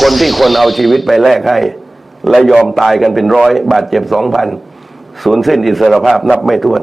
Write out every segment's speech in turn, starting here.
คนที่คนเอาชีวิตไปแลกให้ และยอมตายกันเป็นร้อย บาดเจ็บสองพันสูญสิ้นอิสรภาพนับไม่ถ้วน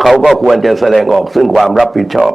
เขาก็ควรจะแสดงออกซึ่งความรับผิดชอบ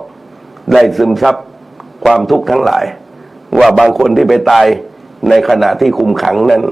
ได้ซึมซับความทุกข์ทั้งหลาย ว่าบางคนที่ไปตายในขณะที่คุมขังนั้น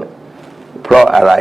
เพราะอะไร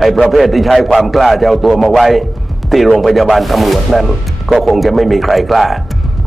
ไอ้ประเภทที่ใช้ความกล้าจะเอาตัวมาไว้ ที่โรงพยาบาลตำรวจนั้น ก็คงจะไม่มีใครกล้า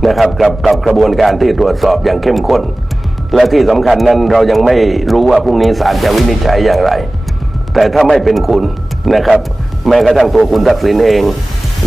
นะครับกับกับกระบวนการที่ตรวจสอบอย่างเข้มข้น และที่สำคัญนั้นเรายังไม่รู้ว่าพรุ่งนี้ศาลจะวินิจฉัยอย่างไร แต่ถ้าไม่เป็นคุณนะครับ แม้กระทั่งตัวคุณทักษิณเอง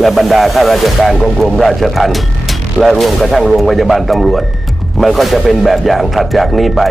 และบรรดาข้าราชการของกรมราชทัณฑ์และรวมกระทั่งโรงพยาบาลตำรวจ มันก็จะเป็นแบบอย่างถัดจากนี้ไป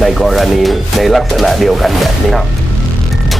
ในกรณีในลักษณะเดียวกันแบบนี้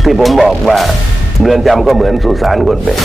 ที่ผมบอกว่าเรือนจำก็เหมือนสุสานคนเป็น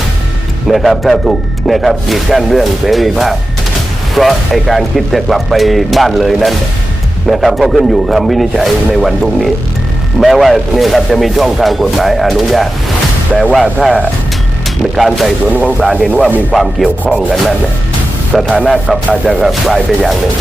นะครับ ถ้าถูกนะครับกีดกั้นเรื่องเสรีภาพ เพราะไอการคิดจะกลับไปบ้านเลยนั้นนะครับ ก็ขึ้นอยู่คำวินิจฉัยในวันพรุ่งนี้ แม้ว่าเนี่ยครับจะมีช่องทางกฎหมายอนุญาต แต่ว่าถ้าในการไต่สวนของศาลเห็นว่ามีความเกี่ยวข้องกันนั้นเนี่ยสถานะกลับอาจจะกลับกลายไปอย่างหนึ่ง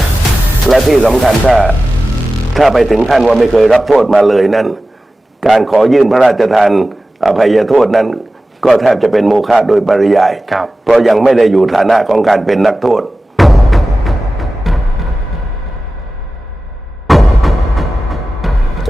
และที่สำคัญถ้าถ้าไปถึงขั้นว่าไม่เคยรับโทษมาเลยนั่น การขอยื่นพระราชทานอภัยโทษนั้น ก็แทบจะเป็นโมฆะโดยปริยายครับเพราะยังไม่ได้อยู่ฐานะของการเป็นนักโทษ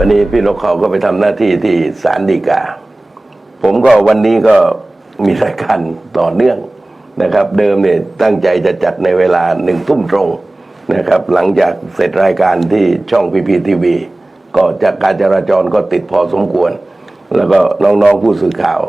วันนี้พี่นกเขาก็ไปทำหน้าที่ที่ศาลฎีกา ผมก็วันนี้ก็มีรายการต่อเนื่องนะครับ เดิมเนี่ยตั้งใจจะจัดในเวลาหนึ่งทุ่มตรงนะครับ หลังจากเสร็จรายการที่ช่องพีพีทีวีก็จากการจราจรก็ติดพอสมควร แล้วก็น้องๆผู้สื่อข่าว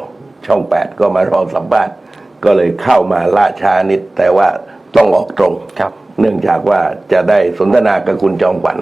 ช่องแปดก็มารอสัมภาษณ์ก็เลยเข้ามาล่าช้านิด แต่ว่าต้องออกตรงครับ เนื่องจากว่าจะได้สนทนากับคุณจอมขวัญ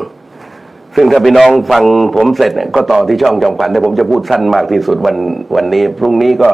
ซึ่งถ้าพี่น้องฟังผมเสร็จเนี่ยก็ต่อที่ช่องจอมขวัญแต่ผมจะพูดสั้นมากที่สุดวันวันนี้ พรุ่งนี้ก็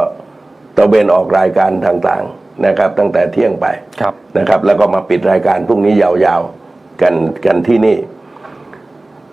ตะเวนออกรายการต่างๆนะครับ ตั้งแต่เที่ยงไปครับนะครับ แล้วก็มาปิดรายการพรุ่งนี้ยาวๆกันกันที่นี่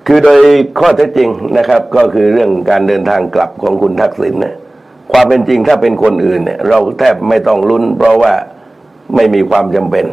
คือโดยข้อเท็จจริงนะครับ ก็คือเรื่องการเดินทางกลับของคุณทักษิณเนี่ยความเป็นจริงถ้าเป็นคนอื่นเนี่ย เราแทบไม่ต้องลุ้น เพราะว่าไม่มีความจำเป็น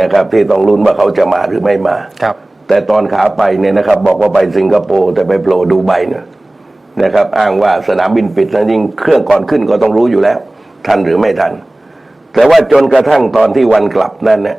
นะครับ ที่ต้องลุ้นว่าเขาจะมาหรือไม่มาครับ แต่ตอนขาไปเนี่ยนะครับ บอกว่าไปสิงคโปร์แต่ไปโผล่ดูไบเนี่ยนะครับ อ้างว่าสนามบินปิดแล้วยิ่งเครื่องก่อนขึ้นก็ต้องรู้อยู่แล้ว ทันหรือไม่ทัน แต่ว่าจนกระทั่งตอนที่วันกลับนั่นเนี่ย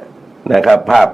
นะครับ ภาพ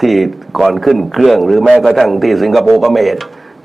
ที่ก่อนขึ้นเครื่องหรือแม้กระทั่งที่สิงคโปร์ก็ไม่เห็น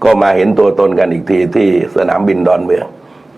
ก็มาเห็นตัวตนกันอีกทีที่สนามบินดอนเมือง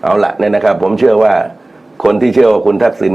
เอาละเนี่ยนะครับ ผมเชื่อว่าคนที่เชื่อว่าคุณทักษิณ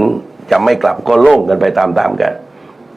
จะไม่กลับก็โล่งกันไปตามๆกัน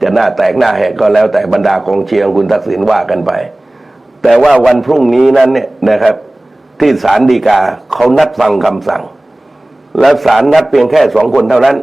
จะหน้าแตกหน้าแหกก็แล้วแต่บรรดากองเชียร์ของคุณทักษิณว่ากันไป แต่ว่าวันพรุ่งนี้นั้นเนี่ยนะครับ ที่ศาลฎีกาเขานัดฟังคำสั่ง และศาลนัดเพียงแค่สองคนเท่านั้น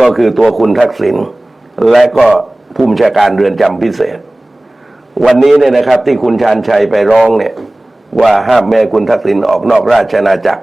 ก็คือตัวคุณทักษิณและก็ผู้บัญชาการเรือนจำพิเศษ วันนี้เนี่ยนะครับ ที่คุณชาญชัยไปร้องเนี่ย ว่าห้ามแม่ให้คุณทักษิณออกนอกราชอาณาจักร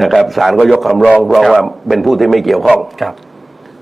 นะครับศาลก็ยกคำร้องเพราะครับว่าเป็นผู้ที่ไม่เกี่ยวข้องครับ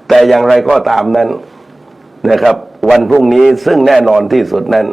แต่อย่างไรก็ตามนั้น นะครับ วันพรุ่งนี้ซึ่งแน่นอนที่สุดนั้น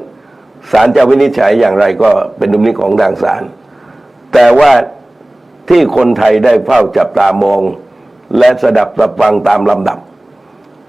ศาลจะวินิจฉัยอย่างไรก็เป็นดุลพินิจของทางศาลแต่ว่าที่คนไทยได้เฝ้าจับตามอง และสดับรับฟังตามลำดับ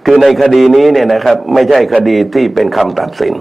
คือในคดีนี้เนี่ยนะครับ ไม่ใช่คดีที่เป็นคำตัดสิน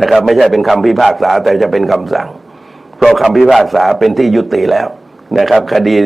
นะครับ ไม่ใช่เป็นคำพิพากษาแต่จะเป็นคำสั่ง เพราะคำพิพากษาเป็นที่ยุติแล้วนะครับ คดี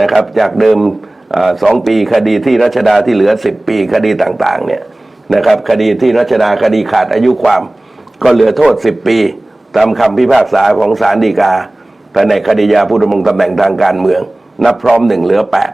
นะครับจากเดิมอสองปีคดีที่รัชดาที่เหลือสิบปีคดีต่าง ๆ เนี่ย นะครับคดีที่รัชดาคดีขาดอายุความ ก็เหลือโทษสิบปี ตามคำพิพากษาของศาลฎีกาแผนกคดียาผู้ดำรงตำแหน่งทางการเมือง นับพร้อมหนึ่งเหลือแปด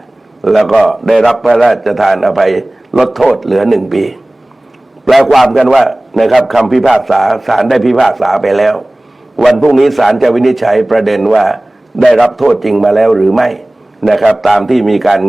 แล้วก็ได้รับพระราชทานอภัยลดโทษเหลือหนึ่งปี แปลความกันว่านะครับคำพิพากษาศาลได้พิพากษาไปแล้ว วันพรุ่งนี้ศาลจะวินิจฉัยประเด็นว่าได้รับโทษจริงมาแล้วหรือไม่นะครับ ตามที่มีการ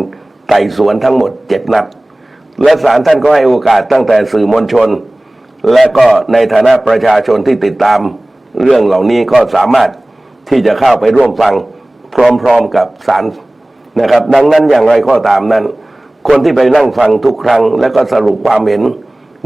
ไต่สวนทั้งหมดเจ็ดนัด และศาลท่านก็ให้โอกาสตั้งแต่สื่อมวลชน และก็ในฐานะประชาชนที่ติดตามเรื่องเหล่านี้ก็สามารถที่จะเข้าไปร่วมฟังพร้อมๆกับศาลนะครับ ดังนั้นอย่างไรก็ตามนั้น คนที่ไปนั่งฟังทุกครั้ง แล้วก็สรุปความเห็น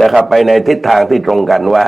นะครับ ไปในทิศทางที่ตรงกันว่า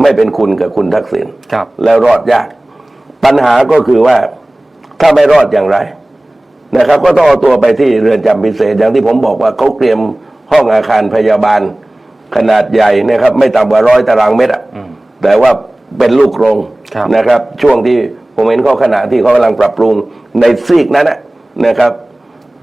ไม่เป็นคุณกับคุณทักษิณครับแล้วรอดยาก ปัญหาก็คือว่าถ้าไม่รอดอย่างไรนะครับ ก็ต้องเอาตัวไปที่เรือนจำพิเศษอย่างที่ผมบอกว่าเขาเตรียม ห้องอาคารพยาบาลขนาดใหญ่นะครับ ไม่ต่ำกว่าร้อยตารางเมตรอะอืมแต่ว่าเป็นลูกโรงครับ นะครับ ช่วงที่ผมเห็นเขาขณะที่เขากำลังปรับปรุงในซีกนั้นนะนะครับ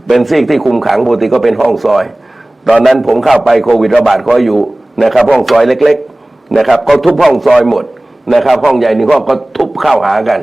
เป็นซีกที่คุมขังปกติก็เป็นห้องซอย ตอนนั้นผมเข้าไปโควิดระบาดก็อยู่นะครับ ห้องซอยเล็ก ๆนะครับก็ทุบห้องซอยหมดนะครับ ห้องใหญ่หนึ่งห้องก็ทุบเข้าหากัน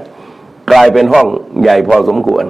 กลายเป็นห้องใหญ่พอสมควร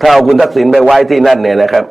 ถ้าเอาคุณทักษิณไปไว้ที่นั่นเนี่ยนะครับ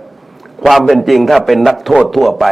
ความเป็นจริงถ้าเป็นนักโทษทั่วไป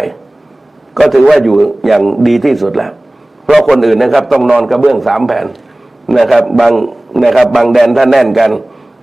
ก็ถือว่าอยู่อย่างดีที่สุดแล้ว เพราะคนอื่นนะครับต้องนอนกระเบื้องสามแผ่นนะครับ บางนะครับ บางแดนถ้าแน่นกัน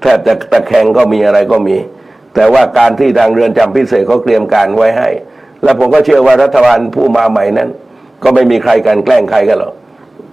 แทบจะตะแคงก็มีอะไรก็มี แต่ว่าการที่ทางเรือนจำพิเศษเขาเตรียมการไว้ให้ และผมก็เชื่อว่ารัฐบาลผู้มาใหม่นั้น ก็ไม่มีใครกันแกล้งใครกันหรอก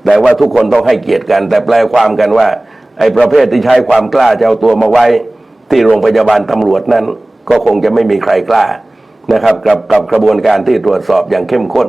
แต่ว่าทุกคนต้องให้เกียรติกัน แต่แปลความกันว่า ไอ้ประเภทที่ใช้ความกล้าจะเอาตัวมาไว้ที่โรงพยาบาลตำรวจนั้น ก็คงจะไม่มีใครกล้านะครับกับกับกระบวนการที่ตรวจสอบอย่างเข้มข้น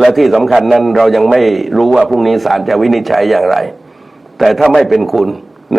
และที่สำคัญนั้นเรายังไม่รู้ว่าพรุ่งนี้ศาลจะวินิจฉัยอย่างไร แต่ถ้าไม่เป็นคุณ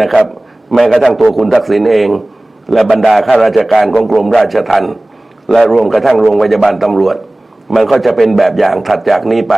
นะครับ แม้กระทั่งตัวคุณทักษิณเอง และบรรดาข้าราชการของกรมราชทัณฑ์และรวมกระทั่งโรงพยาบาลตำรวจ มันก็จะเป็นแบบอย่างถัดจากนี้ไป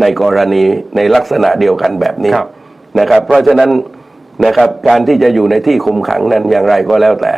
ในกรณีในลักษณะเดียวกันแบบนี้ครับนะครับ เพราะฉะนั้นนะครับการที่จะอยู่ในที่คุมขังนั้นอย่างไรก็แล้วแต่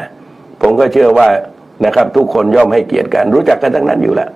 ผมก็เชื่อว่านะครับทุกคนย่อมให้เกียรติกัน รู้จักกันทั้งนั้นอยู่แล้ว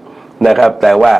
นะครับ แต่ว่า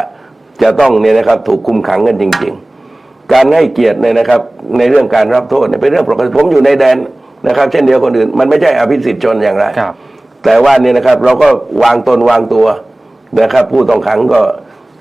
จะต้องเนี่ยนะครับถูกคุมขังกันจริง ๆ การให้เกียรติเนี่ยนะครับ ในเรื่องการรับโทษเนี่ยเป็นเรื่องปกติผมอยู่ในแดนนะครับ เช่นเดียวคนอื่นมันไม่ใช่อภิสิทธิ์ชนอย่างไรครับแต่ว่าเนี่ยนะครับเราก็วางตนวางตัวนะครับ ผู้ต้องขังก็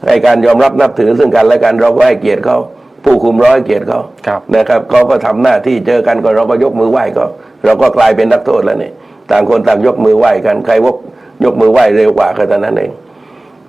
ให้การยอมรับนับถือซึ่งกันและกันเราก็ให้เกียรติเขาผู้คุมร้อยเกียรติเขาครับนะครับเขาก็ทำหน้าที่เจอกันก็เราก็ยกมือไหว้ก็ เราก็กลายเป็นนักโทษแล้วนี่ ต่างคนต่างยกมือไหว้กันใครวกยกมือไหว้เร็วกว่าก็เท่านั้นเอง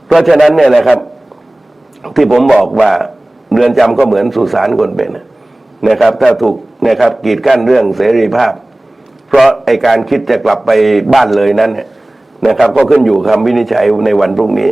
เพราะฉะนั้นเนี่ยนะครับ ที่ผมบอกว่าเรือนจำก็เหมือนสุสานคนเป็นนะครับ ถ้าถูกนะครับกีดกั้นเรื่องเสรีภาพ เพราะไอการคิดจะกลับไปบ้านเลยนั้นนะครับ ก็ขึ้นอยู่คำวินิจฉัยในวันพรุ่งนี้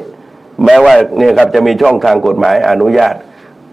แม้ว่าเนี่ยครับจะมีช่องทางกฎหมายอนุญาต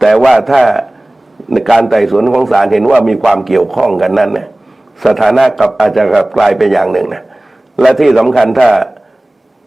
แต่ว่าถ้าในการไต่สวนของศาลเห็นว่ามีความเกี่ยวข้องกันนั้นเนี่ย สถานะกับอาจจะกลับกลายเป็นอย่างหนึ่งนะและที่สำคัญถ้า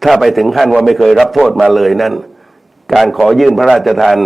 ถ้าไปถึงขั้นว่าไม่เคยรับโทษมาเลยนั่น การขอยื่นพระราชทาน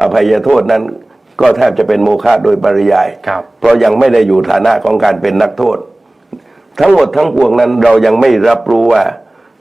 อภัยโทษนั้น ก็แทบจะเป็นโมฆะโดยปริยายครับเพราะยังไม่ได้อยู่ฐานะของการเป็นนักโทษ ทั้งหมดทั้งปวงนั้นเรายังไม่รับรู้ว่า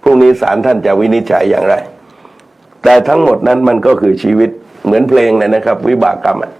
พรุ่งนี้ศาลท่านจะวินิจฉัยอย่างไร แต่ทั้งหมดนั้นมันก็คือชีวิตเหมือนเพลงเลยนะครับ วิบากกรรมอะ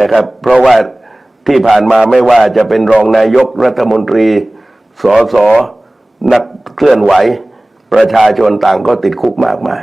นะครับ เพราะว่า ที่ผ่านมาไม่ว่าจะเป็นรองนายกรัฐมนตรีสอสอนักเคลื่อนไหว ประชาชนต่างก็ติดคุกมากมาย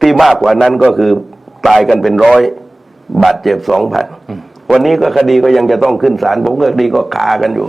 ที่มากกว่านั้นก็คือตายกันเป็นร้อยบาดเจ็บสองพันวันนี้ก็คดีก็ยังจะต้องขึ้นศาลผมก็คดีก็คากันอยู่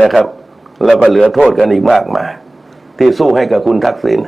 นะครับ แล้วก็เหลือโทษกันอีกมากมายที่สู้ให้กับคุณทักษิณ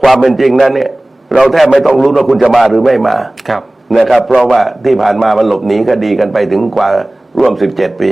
ความเป็นจริงนั้นเนี่ย เราแทบไม่ต้องรู้นว่าคุณจะมาหรือไม่มาครับนะครับ เพราะว่าที่ผ่านมามันหลบหนีคดีกันไปถึงกว่า ร่วม 17 ปี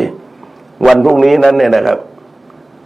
วันพรุ่งนี้นั้นเนี่ยนะครับ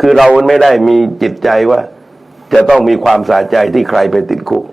คือเราไม่ได้มีจิตใจว่า จะต้องมีความสาใจที่ใครไปติดคุก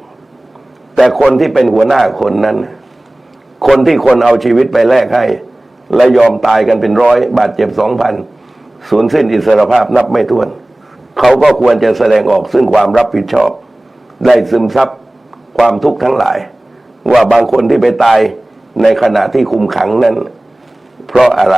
แต่คนที่เป็นหัวหน้าคนนั้น คนที่คนเอาชีวิตไปแลกให้ และยอมตายกันเป็นร้อย บาดเจ็บสองพันสูญสิ้นอิสรภาพนับไม่ถ้วน เขาก็ควรจะแสดงออกซึ่งความรับผิดชอบ ได้ซึมซับความทุกข์ทั้งหลาย ว่าบางคนที่ไปตายในขณะที่คุมขังนั้น เพราะอะไร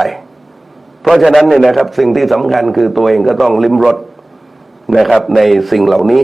เพราะฉะนั้นเนี่ยนะครับสิ่งที่สำคัญคือตัวเองก็ต้องลิ้มรสนะครับในสิ่งเหล่านี้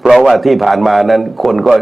เพราะว่าที่ผ่านมานั้นคนก็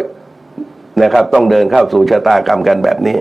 นะครับต้องเดินเข้าสู่ชะตากรรมกันแบบนี้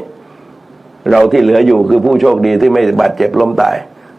เราที่เหลืออยู่คือผู้โชคดีที่ไม่บาดเจ็บล้มตาย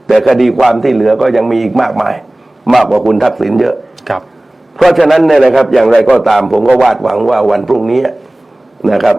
แต่คดีความที่เหลือก็ยังมีอีกมากมาย มากกว่าคุณทักษิณเยอะครับ เพราะฉะนั้นเนี่ยนะครับอย่างไรก็ตามผมก็วาดหวังว่าวันพรุ่งนี้นะครับ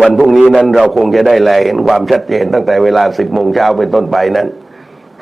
วันพรุ่งนี้นั้นเราคงจะได้แลเห็นความชัดเจนตั้งแต่เวลาสิบโมงเช้าเป็นต้นไปนั้น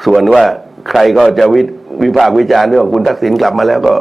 ส่วนว่าใครก็จะวิวิพากษ์วิจารณ์เรื่องคุณทักษิณกลับมาแล้วก็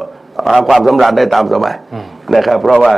หาความสำราญได้ตามสบายอืมนะครับ เพราะว่า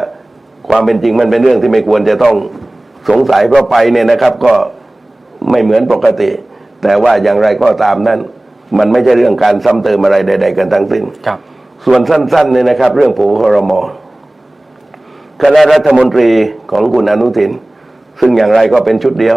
ความเป็นจริงมันเป็นเรื่องที่ไม่ควรจะต้องสงสัยเพราะไปเนี่ยนะครับ ก็ไม่เหมือนปกติ แต่ว่าอย่างไรก็ตามนั้น มันไม่ใช่เรื่องการซ้ำเติมอะไรใด ๆ กันทั้งสิ้นครับ ส่วนสั้นๆเนี่ยนะครับ เรื่องโผครมคณะรัฐมนตรีของคุณอนุทิน ซึ่งอย่างไรก็เป็นชุดเดียว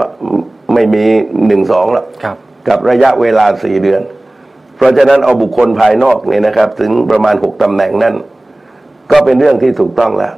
ไม่มีหนึ่งสองหรอกครับ กับระยะเวลาสี่เดือน เพราะฉะนั้นเอาบุคคลภายนอกเนี่ยนะครับ ถึงประมาณหกตำแหน่งนั้นก็เป็นเรื่องที่ถูกต้องแล้ว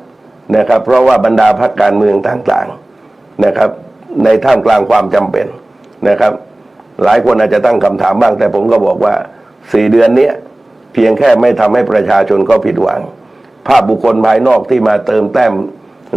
นะครับ เพราะว่าบรรดาพรรคการเมืองต่างนะครับ ในท่ามกลางความจำเป็นนะครับ หลายคนอาจจะตั้งคำถามบ้าง แต่ผมก็บอกว่าสี่เดือนเนี้ยเพียงแค่ไม่ทำให้ประชาชนก็ผิดหวัง ภาพบุคคลภายนอกที่มาเติมแต้ม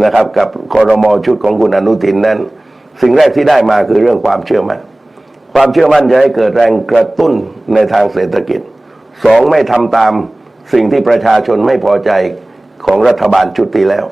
นะครับกับคอรมอชุดของคุณอนุทินนั้น สิ่งแรกที่ได้มาคือเรื่องความเชื่อมั่น ความเชื่อมั่นจะให้เกิดแรงกระตุ้นในทางเศรษฐกิจสองไม่ทำตามสิ่งที่ประชาชนไม่พอใจของรัฐบาลชุดที่แล้ว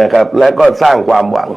นะครับ และก็สร้างความหวัง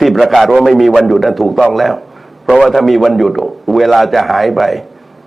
ที่ประกาศว่าไม่มีวันหยุดนั้นถูกต้องแล้ว เพราะว่าถ้ามีวันหยุดเวลาจะหายไป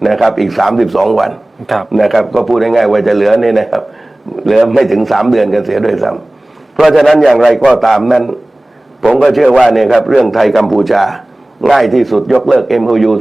นะครับอีก 32 วันครับนะครับ ก็พูดง่ายๆว่าจะเหลือนี่นะครับ เหลือไม่ถึง 3 เดือนกันเสียด้วยซ้ำ เพราะฉะนั้นอย่างไรก็ตามนั้น ผมก็เชื่อว่าเนี่ยครับเรื่องไทยกัมพูชา ง่ายที่สุดยกเลิก MOU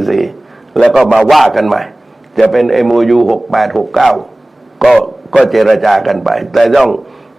4344 แล้วก็มาว่ากันใหม่ จะเป็น MOU 6869 ก็ก็เจรจากันไป แต่ต้อง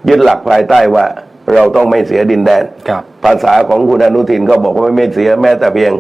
ยึดหลักภายใต้ว่าเราต้องไม่เสียดินแดนครับภาษาของคุณอนุทินก็บอกว่าไม่เสียแม้แต่เพียง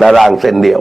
ตารางเส้นเดียว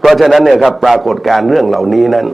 เพราะฉะนั้นเนี่ยครับปรากฏการณ์เรื่องเหล่านี้นั้น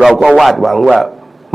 เราก็วาดหวังว่า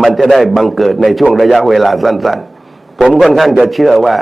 มันจะได้บังเกิดในช่วงระยะเวลาสั้น ๆ ผมค่อนข้างจะเชื่อว่า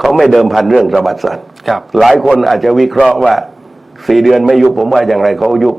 เขาไม่เดิมพันเรื่องระบาดสัตว์ครับ หลายคนอาจจะวิเคราะห์ว่าสี่เดือนไม่ยุบผมว่าอย่างไรเขายุบ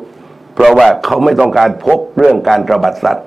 เพราะว่าเขาไม่ต้องการพกเรื่องการระบาดสัตว์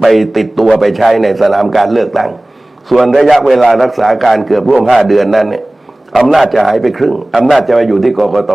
ไปติดตัวไปใช้ในสนามการเลือกตั้ง ส่วนระยะเวลารักษาการเกือบร่วมห้าเดือนนั้นเนี่ยอำนาจจะหายไปครึ่งอำนาจจะมาอยู่ที่กกต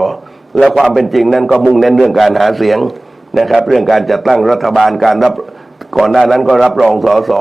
และความเป็นจริงนั้นก็มุ่งเน้นเรื่องการหาเสียงนะครับ เรื่องการจัดตั้งรัฐบาลการรับก่อนหน้านั้นก็รับรองสส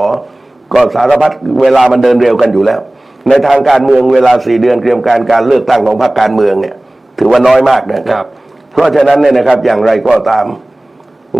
ก็สารพัดเวลามันเดินเร็วกันอยู่แล้ว ในทางการเมืองเวลาสี่เดือนเตรียมการการเลือกตั้งของพรรคการเมืองเนี่ย ถือว่าน้อยมากนะคครัรับบเพราะฉะนั้นเนี่ยนะครับอย่างไรก็ตาม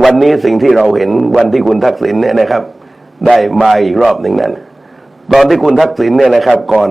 วันนี้สิ่งที่เราเห็นวันที่คุณทักษิณเนี่ยนะครับ ได้มาอีกรอบหนึ่งนั้น ตอนที่คุณทักษิณเนี่ยนะครับก่อน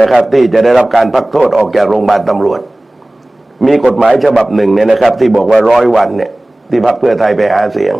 นะครับ ที่จะได้รับการพักโทษออกจากโรงพยาบาลตำรวจ มีกฎหมายฉบับหนึ่งเนี่ยนะครับ ที่บอกว่าร้อยวันเนี่ยที่พรรคเพื่อไทยไปหาเสียง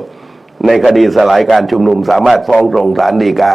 ในคดีสลายการชุมนุมสามารถฟ้องตรงศาลฎีกา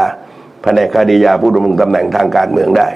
แผนกคดียาผู้ดำรงตำแหน่งทางการเมืองได้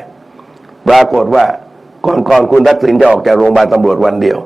ปรากฏว่าก่อนก่อนคุณทักษิณจะออกจากโรงพยาบาลตำรวจวันเดียว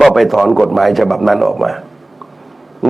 ก็ไปถอนกฎหมายฉบับนั้นออกมา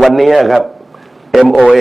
วันนี้ครับ MOA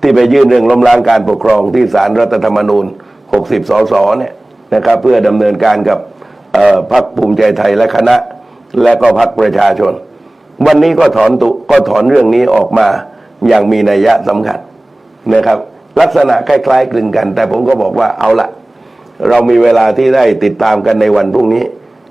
ที่ไปยื่นเรื่องล้มล้างการปกครองที่ศาลรัฐธรรมนูญ 60 สสเนี่ยนะครับ เพื่อดำเนินการกับพรรคภูมิใจไทยและคณะ และก็พรรคประชาชน วันนี้ก็ถอนตุก็ถอนเรื่องนี้ออกมา อย่างมีนัยยะสำคัญนะครับ ลักษณะคล้ายๆคลึงกัน แต่ผมก็บอกว่าเอาละเรามีเวลาที่ได้ติดตามกันในวันพรุ่งนี้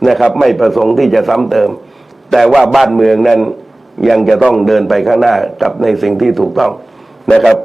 นะครับ ไม่ประสงค์ที่จะซ้ำเติม แต่ว่าบ้านเมืองนั้นยังจะต้องเดินไปข้างหน้ากับในสิ่งที่ถูกต้องนะครับ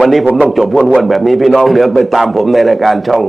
วันนี้ผมต้องจบห้วนๆแบบนี้พี่น้องเดี๋ยวไปตามผมในรายการช่อง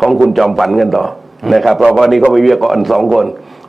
ของคุณจอมฝันกันต่อนะครับเพราะวันนี้ก็ไปเวียก่อนสองคน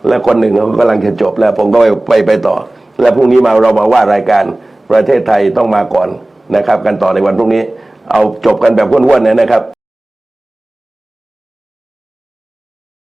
และคนหนึ่งเขากำลังจะจบแล้วผมก็ไปไปไปต่อ และพรุ่งนี้มาเรามาว่ารายการ ประเทศไทยต้องมาก่อนนะครับ กันต่อในวันพรุ่งนี้ เอาจบกันแบบว้วนๆเนี่ยนะครับ